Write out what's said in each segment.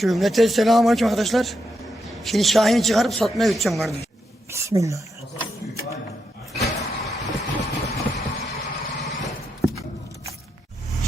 Cümlete selamünaleyküm arkadaşlar. Şimdi Şahin'i çıkarıp satmaya gideceğim kardeşim. Bismillah.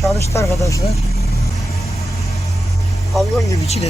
Çalıştı arkadaşlar. Avyon gibi içine.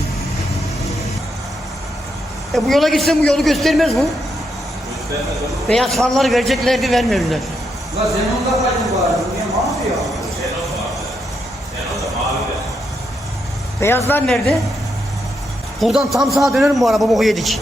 E bu yola gitsem bu yolu göstermez bu. Beyaz farları vereceklerdi vermiyorlar. La Zenon'da kaçın bari. Niye mavi ya? Beyazlar nerede? Buradan tam sağa dönerim bu araba boku yedik.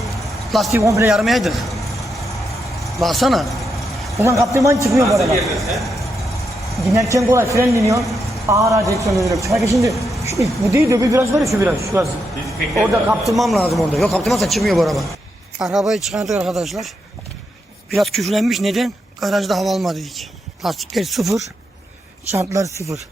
Lastiği komple yarmayaydık. Baksana. Buradan kaptırman çıkmıyor bu araba. Dinerken kolay fren diniyor. Ağır ağır direksiyon dönüyorum. Çıkarken şimdi şu, bu değil de öbür viraj var ya şu viraj şurası. Orada kaptırmam lazım orada. Yok kaptırmazsa çıkmıyor bu araba. Arabayı çıkarttık arkadaşlar. Biraz küflenmiş. Neden? Garajda hava almadı hiç. Lastikler sıfır. Şantlar sıfır.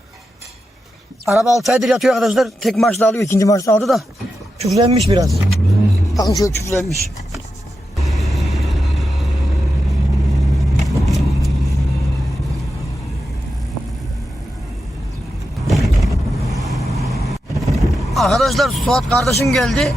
Araba 6 aydır yatıyor arkadaşlar. Tek marşla alıyor. ikinci marşla aldı da küflenmiş biraz. Bakın şöyle küflenmiş. Arkadaşlar Suat kardeşim geldi.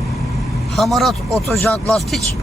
Hamarat oto jant lastik.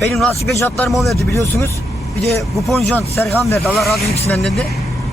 Benim lastik ve jantlarımı o verdi biliyorsunuz. Bir de kupon jant Serkan verdi. Allah razı olsun ikisinden dedi.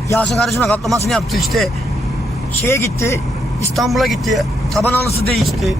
Yasin kardeşime kaplamasını yaptı işte. Şeye gitti. İstanbul'a gitti. Taban alısı değişti.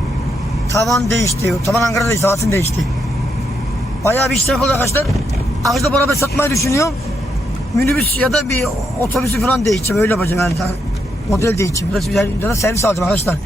Tavan değişti. Tavan Ankara'da değişti. Hasin değişti. Bayağı bir işlem oldu arkadaşlar. Arkadaşlar arabayı satmayı düşünüyorum. Minibüs ya da bir otobüsü falan değişeceğim. Öyle yapacağım yani. Model değişeceğim. Ya da- servis alacağım arkadaşlar.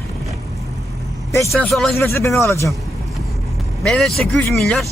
5 sene sonra Allah'ın izniyle BMW alacağım. BMW 800 milyar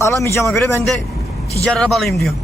alamayacağıma göre ben de ticari araba alayım diyorum.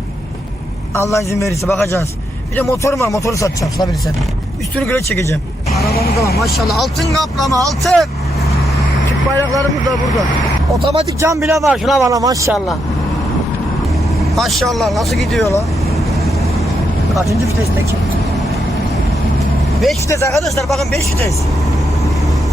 Allah izin verirse bakacağız. Bir de motorum var motoru satacağım satabilirsem. Üstünü güle çekeceğim. Arabamız var maşallah altın kaplama altın. Türk bayraklarımız da burada. Otomatik cam bile var şuna bana maşallah. Maşallah nasıl gidiyor lan? Kaçıncı viteste ki? 5 vites arkadaşlar bakın 5 vites.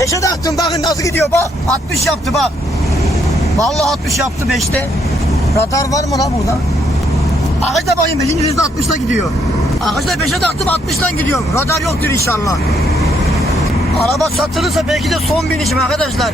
Eşe taktım bakın nasıl gidiyor bak. 60 yaptı bak. Vallahi 60 yaptı 5'te. Radar var mı lan burada? Arkadaşlar bakayım 5. hızda 60'la gidiyor. Arkadaşlar 5'e taktım 60'tan gidiyorum. Radar yoktur inşallah. Araba satılırsa belki de son binişim arkadaşlar.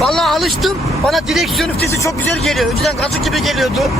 Vallahi alıştım. Bana direksiyon üftesi çok güzel geliyor. Önceden kazık gibi geliyordu.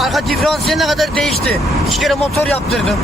Arka diferansiyeline kadar değişti. İki kere motor yaptırdım.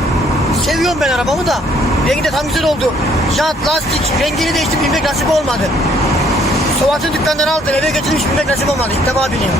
Seviyorum ben arabamı da. Rengi de tam güzel oldu. Jant, lastik, rengini değiştim. Binmek nasip olmadı. Suat'ın dükkanından aldım. Eve getirmiş binmek nasip olmadı. İlk defa biniyorum.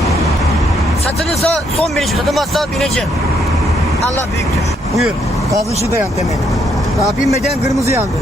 Satılırsa son binişim. Satılmazsa bineceğim. Allah büyüktür. Buyur. Gazın şurada yan demek. Daha binmeden kırmızı yandı.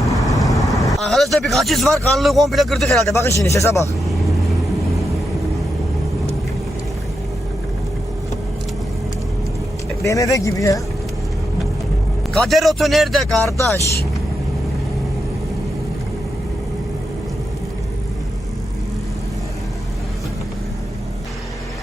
Arkadaşlar bir kaçış var. Kanlı komple kırdık herhalde. Bakın şimdi sese bak. BMW gibi ya. Kader Oto nerede kardeş?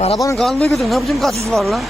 Arabanın kanlı götür. Ne biçim kaçış var lan?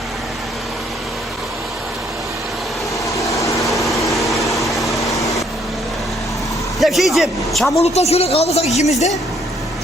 Ya şey diyeceğim. Çamurluktan şöyle kaldırsak ikimiz de.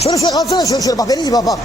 Şöyle şöyle kalksana şöyle şöyle bak benim gibi bak bak.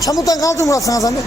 Çamurluktan kaldır Murat sana zahmet.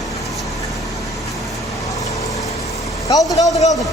Kaldır kaldır kaldır.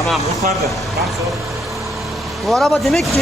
Anam kurtardı. Bak sonra. Bu araba demek ki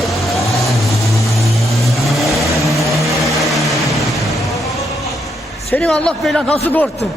Senin Allah belanı nasıl korktun?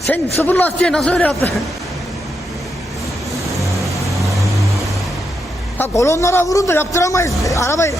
Sen sıfır lastiğe nasıl öyle yaptın? Ha kolonlara vurun da yaptıramayız arabayı.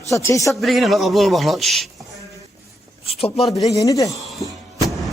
Mesela tesisat bile yeni lan ablalara bak lan. Stoplar bile yeni de.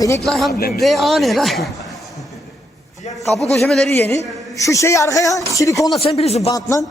Enekler han VA ne lan? Kapı köşemeleri yeni. Şu şeyi arkaya silikonla sen bilirsin bantla.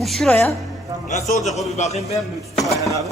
Bu şuraya Nasıl olacak o bir bakayım ben mi tutayım abi?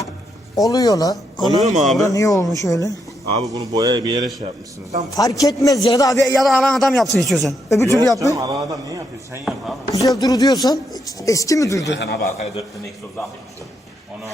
oluyor la. Oluyor mu abi? Niye olmuş öyle? Abi bunu boyaya bir yere şey yapmışsınız. Fark etmez ya da ya da alan adam yapsın istiyorsan. Öbür türlü Yok yapma. canım alan adam niye yapıyor? Sen yap abi. Güzel duru diyorsan eski mi durdu? Ayhan abi arkaya dört tane egzoz atmıştım. Onu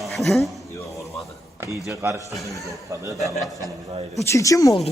yok olmadı. İyice karıştırdınız ortalığı da Allah sonumuza hayır. Bu çirkin mi oldu?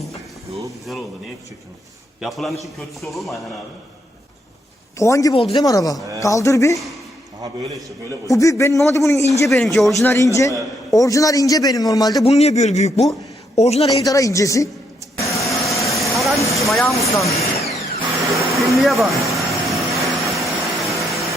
Yok güzel oldu niye küçük? Yapılan için kötüsü olur mu Ayhan abi? Doğan gibi oldu değil mi araba? Kaldır bir. Aha böyle işte böyle koy. Bu büyük benim normalde bunun ince benimki. Orijinal ince. Orijinal ince benim normalde. Bunun niye böyle büyük bu? Orijinal evdara incesi. Adam için ayağım ıslandı. Filmiye bak.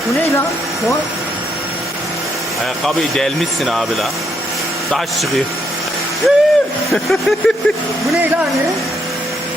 Bu ne lan? O Ayakkabıyı delmişsin abi la. Taş çıkıyor. Bu ne lan ne?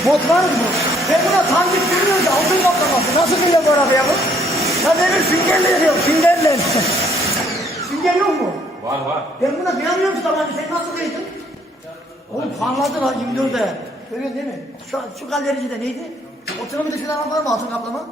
Bot var mı bu? Ben buna tanıdık görüyorum ki altın kaplaması. Nasıl geliyor bu arabaya bu? Ya benim süngerle yapıyor, süngerle. Sünger yok mu? Var var. Ben buna dayanmıyorum ki tabanca. Sen nasıl kıydın? Oğlum parladı lan 24'de. Görüyorsun değil mi? Şu, şu galericide neydi? Oturma bir de şuradan var mı altın kaplama?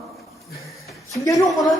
Sünger yok mu lan?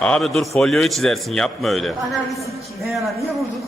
Abi dur folyoyu çizersin yapma öyle. Ananı sikeyim. He niye vurduk?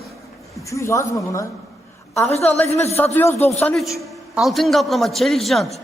200 az mı buna? Arkadaşlar Allah izin verirse satıyoruz 93. Altın kaplama, çelik jant.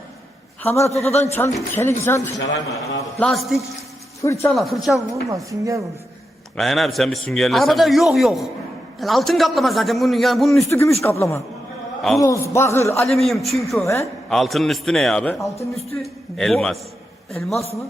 Hamarat otodan çan, çelik jant. Lastik. Fırçala, fırça vurma, sünger vur. Ayhan abi sen bir süngerlesen. Arabada yok yok. Yani altın kaplama zaten bunun yani bunun üstü gümüş kaplama. Al. Bronz, bakır, alüminyum, çinko he. Altının üstü ne abi? Altın üstü bo- Elmas. Elmas mı?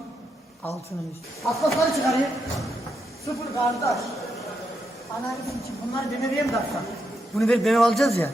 Altının üstü. Atlasları çıkarayım. Sıfır kardeş. Analiz için bunlar BMW'ye mi taksak? Bunu ver BMW alacağız ya.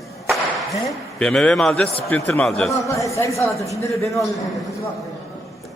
He? BMW mi alacağız, Sprinter mi alacağız? Allah Allah he, servis alacağım. Şimdi de BMW alıyorum.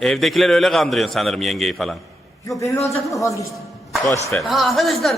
Evdekiler öyle kandırıyorsun sanırım yengeyi falan. Yok BMW alacaktım da vazgeçtim. Boş ver. Ha arkadaşlar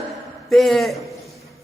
be,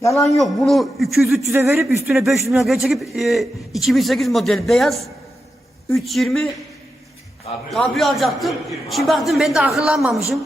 yalan yok. Bunu 200-300'e verip üstüne 500 milyon çekip e, 2008 model beyaz 320 kabrio alacaktım. Şimdi baktım ben de akıllanmamışım.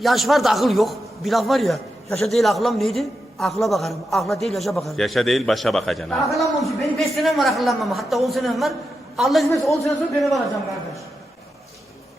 Yaş var da akıl yok. Bir laf var ya. Yaşa değil akıllam neydi? Akla bakarım. Akla değil yaşa bakarım. Yaşa değil başa bakacaksın abi. akıllanmamışım. Benim 5 senem var akıllanmama. Hatta 10 senem var. Allah izin verirse 10 sene sonra beni varacağım kardeş.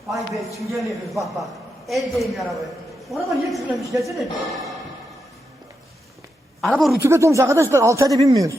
Vay be sünger yapıyoruz bak bak. El değmiyor arabaya. O araba niye küfürlemiş gelsene. Araba rutubet olmuş arkadaşlar 6 ayda binmiyoruz.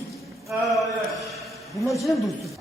Bunlar içine mi dursun?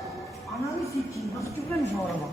Ananı sikeyim nasıl küfürlemiş o araba?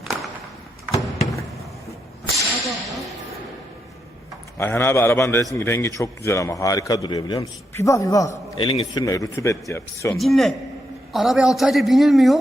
Ayhan abi arabanın resim rengi çok güzel ama harika duruyor biliyor musun? Bir bak bir bak. Elini sürme rutubet ya pis olma. Dinle. Arabaya 6 ayda binilmiyor.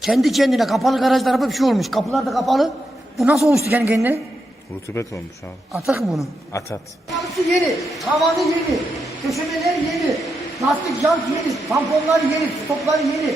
Kendi kendine kapalı garajda araba bir şey olmuş. Kapılar da kapalı. Bu nasıl oluştu kendi kendine? Rutubet olmuş abi. Atak bunu. At at. Kapısı yeni, tavanı yeni, köşemeler yeni, lastik jant yeni, tamponlar yeni, stoplar yeni.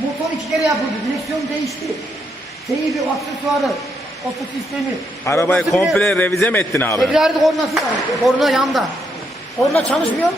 Motor iki kere yapıldı, direksiyon değişti. Teybi, aksesuarı, oto sistemi. Arabayı Kornası bile- komple revize mi ettin abi? Februari kornası var, korna yanda. Korna çalışmıyor.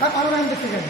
Bak arabayı da çekelim.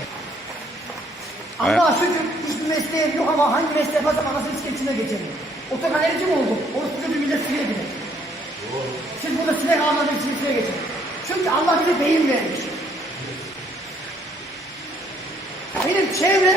Allah şükür hiçbir mesleğim yok ama hangi mesleği yaparsam anasını sikeyim içine geçerim. Otogalerici mi oldum? Orası bir millet sinek geçin. Çünkü Allah bize beyin vermiş. Benim çevre,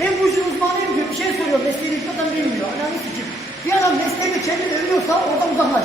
ben bu işin uzmanıyım diyor. Bir şey soruyor, mesleğini adam bilmiyor. Ananı sikeyim. Bir adam mesleğini kendini övüyorsa oradan uzaklaş.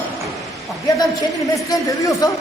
Bak bir adam kendini mesleğinde övüyorsa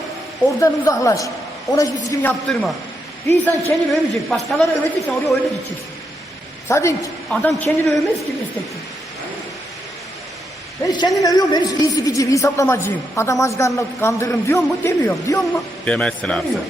oradan uzaklaş. Ona hiçbir sikim yaptırma. Bir insan kendini övmeyecek. Başkaları övecekse oraya öyle gideceksin. Zaten adam kendini övmez ki meslekte. Ben kendimi övüyorum. Ben hiç iyi sikiciyim, iyi saplamacıyım. Adam az kandırırım diyor mu? Demiyorum. Diyor mu? Demezsin abi sen. Demiyorum.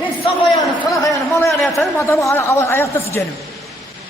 Ben saf ayağını, salak ayağını, mal ayağını yatarım. Adamı ay- ay- ayakta sikerim.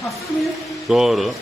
Haksız mıyım? Doğru.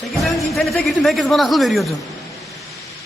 Sekiz ay önce internete girdim. Herkes bana akıl veriyordu.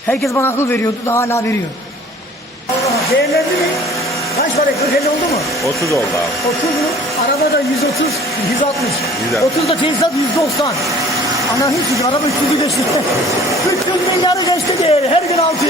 Herkes bana akıl veriyordu. Daha hala veriyor. Allah değerlendi mi? Kaç para? 40 50 oldu mu? 30 oldu abi. 30 mu? Arabada 130, 160. 160. 30 da tesisat 190. Ana hiç. Araba 300'ü geçti. 300 milyarı geçti değeri. Her gün altı.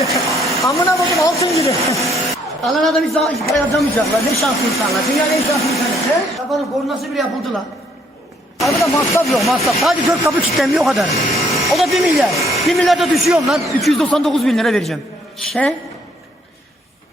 Amına bakın altın gibi. Alan adam hiç, harcamayacaklar. Ne şanslı insanlar. Dünyanın en şanslı insanı. He? Arabanın kornası bile yapıldı lan. Arabada masraf yok masraf. Sadece dört kapı kilitlemiyor o kadar. O da 1 milyar. 1 milyar da düşüyorum lan. 299 bin lira vereceğim. Şey?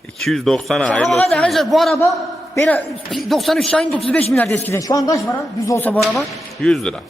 290'a hayırlı hadi olsun. arkadaşlar bu araba beni 93 Şahin 35 milyar eskiden. Şu an kaç para? Düz olsa bu araba. 100 lira.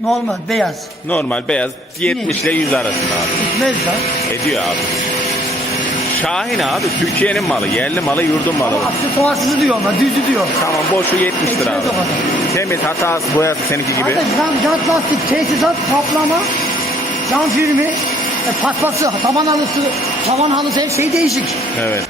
Normal beyaz. Normal beyaz 70 ile 100 arasında abi. Gitmez lan. Ediyor abi. Şahin abi Türkiye'nin malı, yerli malı, yurdun malı. Ama aksesuarsızı diyor ama düzü diyor. Tamam boşu 70 lira Ekmek abi. o kadar. Temiz hatası boyası seninki gibi. Hadi cam, jant lastik, tesisat, kaplama, cam filmi, e, paspası, tavan halısı, tavan halısı her şey değişik. Evet.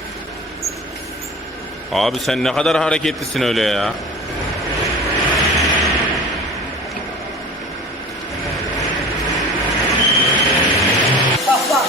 Abi sen ne kadar hareketlisin öyle ya. Bak bak,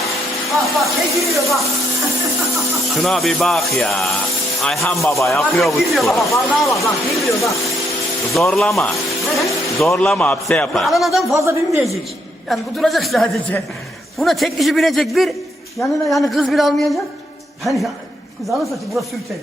bak bak şey giriyor bak. Şuna bir bak ya. Ayhan baba yapıyor bu giriyor sporu. bak, bak, bardağa bak, bak, giriyor bak. Zorlama. Zorlama hapse yapar. Alan adam fazla binmeyecek. Yani bu duracak sadece. Buna tek kişi binecek bir. Yanına yani kız bir almayacak. Hani kız alırsa ki burası sürter.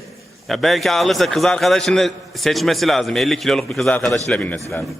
Ya belki alırsa kız arkadaşını seçmesi lazım. 50 kiloluk bir kız arkadaşıyla binmesi lazım.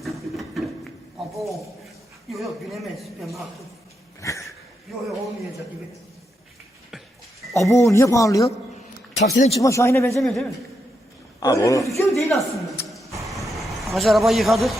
Abo. Yok yok binemez. Ben baktım. yok yok olmayacak gibi. Abo niye parlıyor? Taksiden çıkma şahine benzemiyor değil mi? Abi Öyle o gözüküyor değil aslında. Ağaç arabayı yıkadık.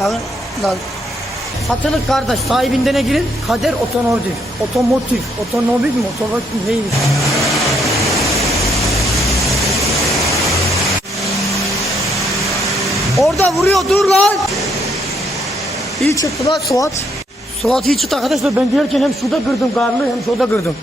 Bakın lan. Satılık kardeş sahibinden ne girin? Kader otomotiv. Otomotiv. Otomobil mi? Otomotiv neymiş? Orada vuruyor dur lan. İyi çıktı lan Suat. Suat iyi çıktı arkadaşlar. Ben diğerken hem şurada kırdım karlı hem şurada kırdım.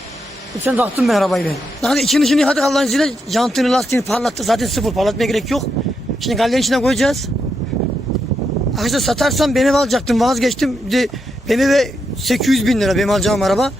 Sen taktın ben arabayı ben. Hadi içini şimdi hadi Allah'ın izniyle jantını lastiğini parlattı. Zaten sıfır parlatmaya gerek yok. Şimdi gallerin içine koyacağız. Arkadaşlar satarsam BMW alacaktım vazgeçtim. Bir de BMW 800 bin lira benim alacağım araba.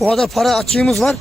O kadar para açığımız var.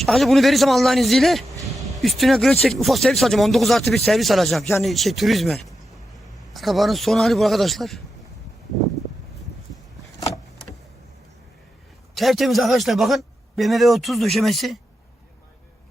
Arkadaşlar bunu verirsem Allah'ın izniyle üstüne göre çek ufak servis alacağım. 19 artı bir servis alacağım. Yani şey turizme. Arabanın son hali bu arkadaşlar. Tertemiz arkadaşlar bakın. BMW 30 döşemesi.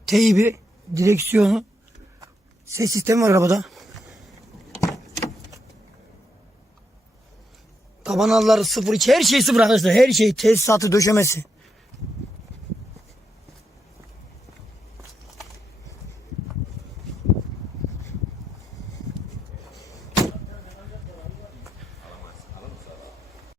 Teybi, direksiyonu. Ses sistemi var arabada. Taban alları sıfır, içi her şey sıfır arkadaşlar. Her şey tesisatı döşemesi.